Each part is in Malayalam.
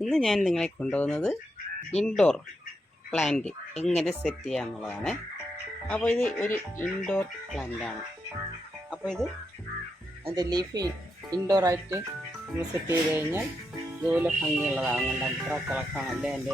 ഇന്ന് ഞാൻ നിങ്ങളെ കൊണ്ടുപോകുന്നത് ഇൻഡോർ പ്ലാന്റ് എങ്ങനെ സെറ്റ് ചെയ്യാന്നുള്ളതാണ് അപ്പോൾ ഇത് ഒരു ഇൻഡോർ പ്ലാന്റാണ് അപ്പോൾ ഇത് അതിന്റെ ലീഫ് ഇൻഡോർ ആയിട്ട് നമ്മൾ സെറ്റ് ചെയ്ത് കഴിഞ്ഞാൽ ഇതുപോലെ ഭംഗിയുള്ളതാകും. കണ്ട? ഇത്ര തിളക്കാണല്ലേ എന്റെ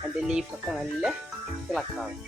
അതിന്റെ ലീഫൊക്കെ നല്ല തിളക്കാവും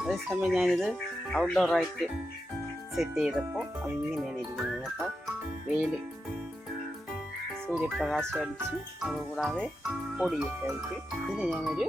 അതേസമയം ഞാനിത് ഔട്ട്ഡോറായിട്ട് സെറ്റ് ചെയ്തപ്പോൾ അതിങ്ങനെയാണ് ഇരിക്കുന്നത്. അപ്പോൾ വെയിൽ സൂര്യപ്രകാശം അടിച്ച് അതുകൂടാതെ പൊടിയൊക്കെ ആയിട്ട് ഇതിന് ഞാനൊരു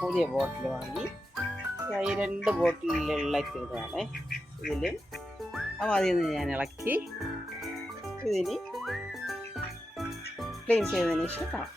പുതിയ ബോട്ടിൽ വാങ്ങി. ഈ രണ്ട് ബോട്ടിലുള്ള ഇട്ടതാണ് ഇതിൽ അപ്പോൾ അതിൽ നിന്ന് ഞാൻ ഇളക്കി. ഇതിന് ക്ലീൻ ചെയ്തതിന് ശേഷം കാണാം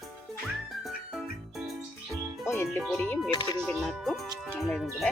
അപ്പോൾ എല്ലുപൊടിയും വേപ്പിൻ പിണ്ണാക്കും ഞങ്ങളിതും കൂടെ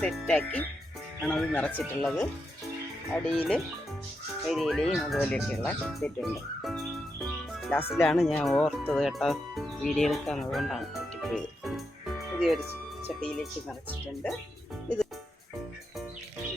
സെറ്റാക്കി ആണ് അത് നിറച്ചിട്ടുള്ളത്. അടിയിൽ കരിയിലയും അതുപോലെയൊക്കെയുള്ള തെറ്റുണ്ട്. ലാസ്റ്റിലാണ് ഞാൻ ഓർത്ത് കേട്ട വീഡിയോ എടുക്കാൻ അതുകൊണ്ടാണ് പറ്റിപ്പോയത് പുതിയൊരു ചട്ടിയിലേക്ക് നിറച്ചിട്ടുണ്ട് ഇത്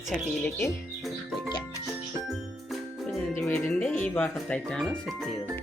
ചട്ടിയിലേക്ക് വയ്ക്കാം ഞാൻ എന്റെ വീടിന്റെ ഈ ഭാഗത്തായിട്ടാണ് സെറ്റ് ചെയ്തത്.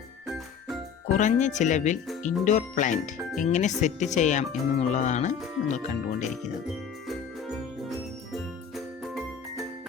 കുറഞ്ഞ ചിലവിൽ ഇൻഡോർ പ്ലാന്റ് എങ്ങനെ സെറ്റ് ചെയ്യാം എന്നുള്ളതാണ് നിങ്ങൾ കണ്ടുകൊണ്ടിരിക്കുന്നത്.